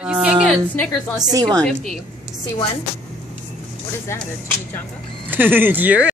You can't get a Snickers unless you're C1. 250. C1. What is that? A chimichanga? You're